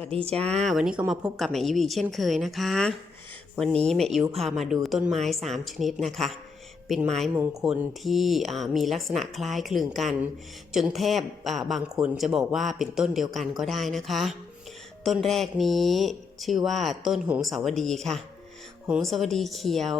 สวัสดีจ้า วันนี้ก็มาพบกับแม่อิวอีกเช่นเคยนะคะ วันนี้แม่อิวพามาดูต้นไม้ 3 ชนิดนะคะ เป็นไม้มงคลที่มีลักษณะคล้ายคลึงกัน จนแทบบางคนจะบอกว่าเป็นต้นเดียวกันก็ได้นะคะ ต้นแรกนี้ชื่อว่าต้นหงสาวดีค่ะ หงสาวดีเขียว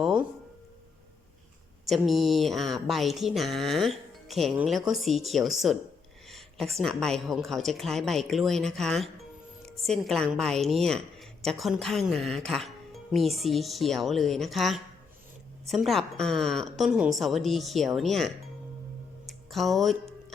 จะมีใบที่หนา แข็งแล้วก็สีเขียวสด ลักษณะใบของเขาจะคล้ายใบกล้วยนะคะ เส้นกลางใบเนี่ยจะค่อนข้างหนาค่ะ มีสีเขียวเลยนะคะสำหรับต้นหงสาวดีเขียวเนี่ยเขา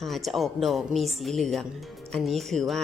าจะออกดอกมีสีเหลือง อันนี้คือว่า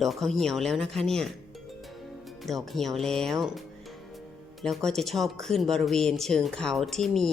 ดอกเขาเหี่ยวแล้วนะคะเนี่ย ดอกเหี่ยวแล้ว แล้วก็จะชอบขึ้นบริเวณเชิงเขาที่มี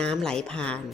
น้ำไหลผ่าน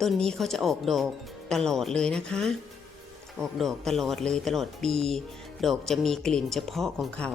ต้นนี้เขาจะออกดอกตลอดเลยนะคะ ออกดอกตลอดเลยตลอดปี ดอกจะมีกลิ่นเฉพาะของเขา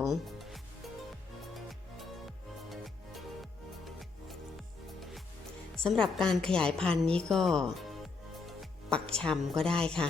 สำหรับการขยายพันธุ์นี้ก็ปักชำก็ได้ค่ะ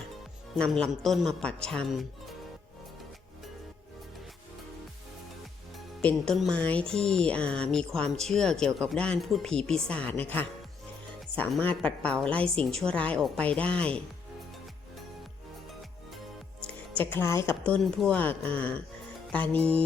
นำลำต้นมาปักชำเป็นต้นไม้ที่มีความเชื่อเกี่ยวกับด้านพูดผีปีศาจนะคะ สามารถปัดเป่าไล่สิ่งชั่วร้ายออกไปได้ จะคล้ายกับต้นพวกาตานี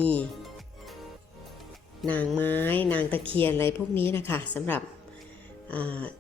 นางไม้ นางตะเคียนอะไรพวกนี้นะคะสำหรับ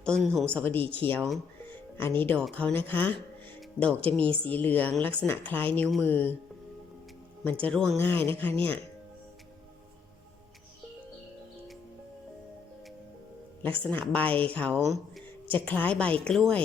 ต้นหงสาวดีเขียว อันนี้ดอกเขานะคะ ดอกจะมีสีเหลืองลักษณะคล้ายนิ้วมือ มันจะร่วงง่ายนะคะเนี่ยลักษณะใบเขาจะคล้ายใบกล้วย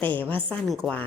แต่ว่าสั้นกว่า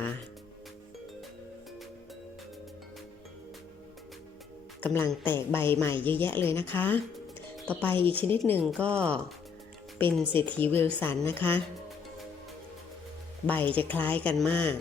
กำลังแตกใบใหม่เยอะแยะเลยนะคะ ต่อไปอีกชนิดหนึ่งก็เป็นเศรษฐีเวลสันนะคะ ใบจะคล้ายกันมาก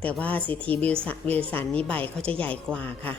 แต่ว่าเศรษฐีเวลสันเวลสันนี่ใบเขาจะใหญ่กว่าค่ะ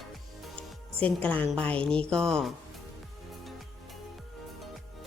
เส้นกลางใบนี้ก็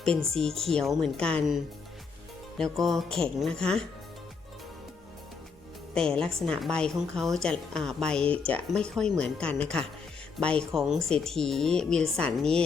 เป็นสีเขียวเหมือนกัน แล้วก็แข็งนะคะ แต่ลักษณะใบของเขาจะาใบจะไม่ค่อยเหมือนกันนะคะ ใบของเศรษฐีวิลสันนี่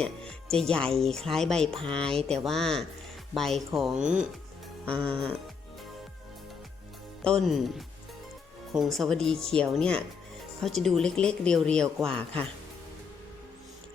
จะใหญ่คล้ายใบพาย แต่ว่าใบของอต้นหงสาวดีเขียวเนี่ยเขาจะดูเล็กๆ เรียวๆกว่าค่ะ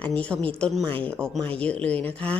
อันนี้เขามีต้นใหม่ออกมาเยอะเลยนะคะ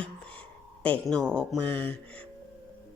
แตกหน่อออกมา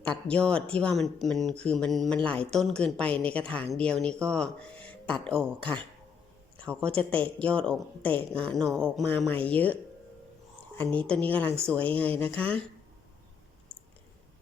ตัดยอดที่ว่ามันมันคือมันมันหลายต้นเกินไปในกระถางเดียวนี้ก็ตัดออกค่ะ เขาก็จะแตกยอดออกแตกอะหน่อออกมาใหม่เยอะ อันนี้ต้นนี้กำลังสวยเลยนะคะ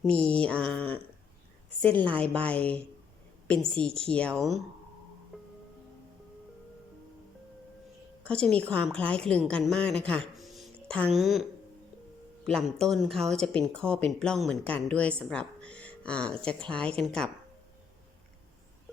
มีอ่าเส้นลายใบเป็นสีเขียว เขาจะมีความคล้ายคลึงกันมากนะคะ ทั้ง ลำต้นเขาจะเป็นข้อเป็นปล้องเหมือนกันด้วยสำหรับจะคล้ายกันกับ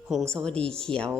หงสวดีเขียว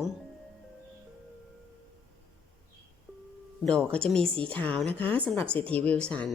ดอกก็จะมีสีขาวนะคะสำหรับเศรษฐีวิลสัน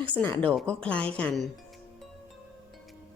ลักษณะดอกก็คล้ายกัน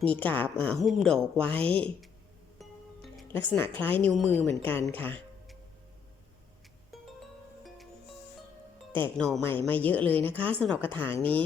มีกาบหุ้มดอกไว้ ลักษณะคล้ายนิ้วมือเหมือนกันค่ะ แตกหน่อใหม่มาเยอะเลยนะคะสำหรับกระถางนี้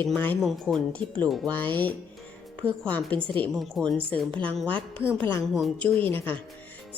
เป็นไม้มงคลที่ปลูกไว้ เพื่อความเป็นสิริมงคลเสริมพลังวัดเพิ่มพลังห่วงจุ้ยนะคะ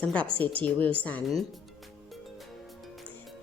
สำหรับเศรษฐีวิลสัน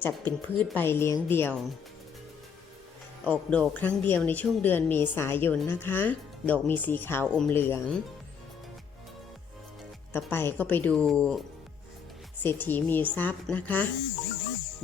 จัดเป็นพืชใบเลี้ยงเดี่ยว ออกดอกครั้งเดียวในช่วงเดือนเมษายนนะคะ ดอกมีสีขาวอมเหลือง ต่อไปก็ไปดูเศรษฐีมีทรัพย์นะคะ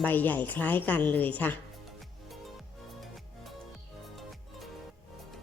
ใบใหญ่คล้ายกันเลยค่ะ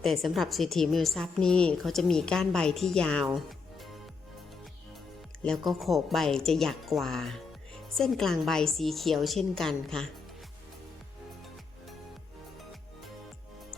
แต่สำหรับเศรษฐีมิวซับนี่เขาจะมีก้านใบที่ยาว แล้วก็โขกใบจะหยักกว่า เส้นกลางใบสีเขียวเช่นกันค่ะ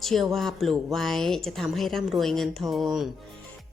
เชื่อว่าปลูกไว้จะทำให้ร่ำรวยเงินทอง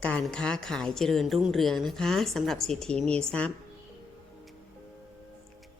การค้าขายเจริญรุ่งเรืองนะคะสำหรับเศรษฐีมีทรัพย์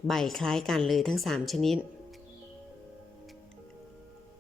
ใบคล้ายกันเลยทั้ง 3 ชนิด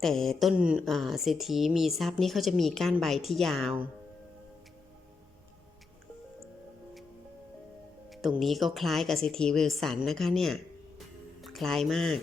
แต่ต้นเศรษฐีมีทรัพย์นี่เขาจะมีก้านใบที่ยาว ตรงนี้ก็คล้ายกับเศรษฐีเวลสันนะคะเนี่ย คล้ายมาก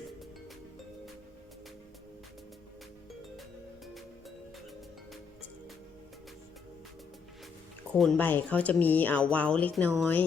โคนใบเขาจะมีอ่าเว้าเล็กน้อย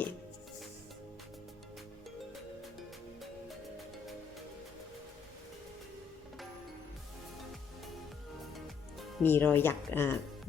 มีรอยหยัก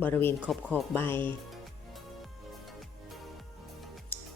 บริเวณขอบขอบใบ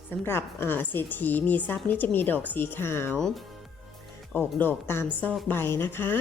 สำหรับเศรษฐีมีทรัพย์นี่จะมีดอกสีขาว ออกดอกตามซอกใบนะคะ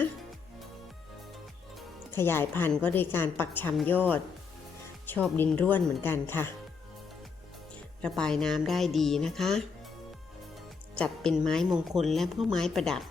ขยายพันธุ์ก็โดยการปักชำยอด ชอบดินร่วนเหมือนกันค่ะ ระบายน้ำได้ดีนะคะ จัดเป็นไม้มงคลและพ่อไม้ประดับ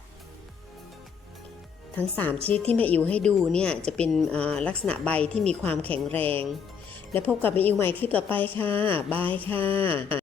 ทั้ง 3 ชนิดที่แม่อิวให้ดูเนี่ยจะเป็นลักษณะใบที่มีความแข็งแรง และพบกับแม่อิวใหม่คลิปต่อไปค่ะ บายค่ะ